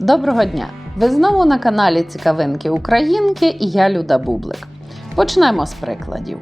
Доброго дня! Ви знову на каналі Цікавинки Українки і я Люда Бублик. Почнемо з прикладів.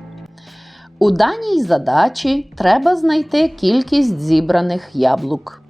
У даній задачі треба знайти кількість зібраних яблук.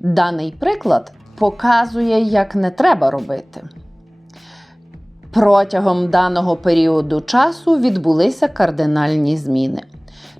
Даний приклад показує, як не треба робити. Протягом даного періоду часу відбулися кардинальні зміни.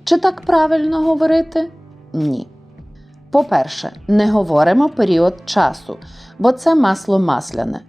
Чи так правильно говорити? Ні. По-перше, не говоримо період часу, бо це масло масляне.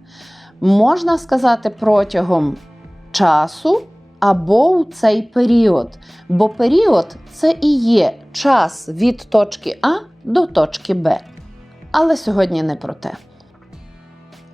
Можна сказати протягом часу або у цей період, бо період це і є час від точки А до точки Б. Але сьогодні не про те.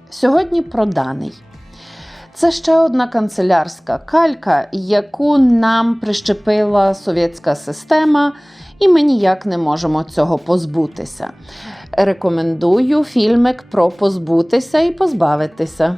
Сьогодні про даний. Це ще одна канцелярська калька, яку нам прищепила совєтська система, і ми ніяк не можемо цього позбутися. Рекомендую фільмик про позбутися і позбавитися.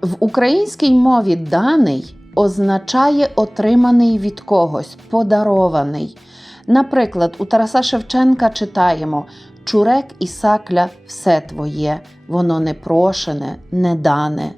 В українській мові даний означає отриманий від когось, подарований. Наприклад, у Тараса Шевченка читаємо Чурек і сакля все твоє, воно не прошене, не дане.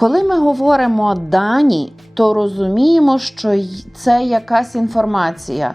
Коли ми говоримо дані, то розуміємо, що це якась інформація,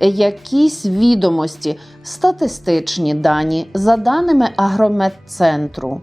якісь відомості, статистичні дані за даними агрометцентру.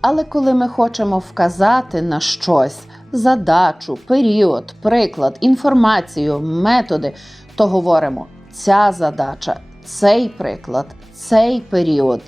Але коли ми хочемо вказати на щось, задачу, період, приклад, інформацію, методи, то говоримо ця задача, цей приклад, цей період,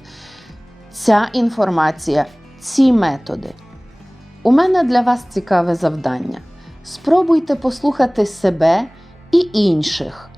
ця інформація, ці методи. У мене для вас цікаве завдання. Спробуйте послухати себе і інших,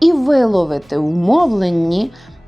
і виловити в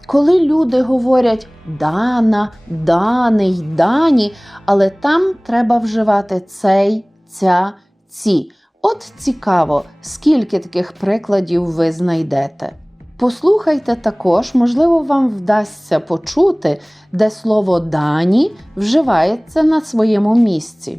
коли люди говорять дана, даний, дані, але там треба вживати цей, ця, ці. От цікаво, скільки таких прикладів ви знайдете. Послухайте також, можливо, вам вдасться почути, де слово дані вживається на своєму місці.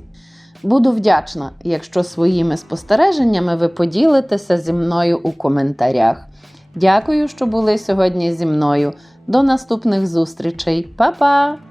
Буду вдячна, якщо своїми спостереженнями ви поділитеся зі мною у коментарях. Дякую, що були сьогодні зі мною. До наступних зустрічей. Па-па!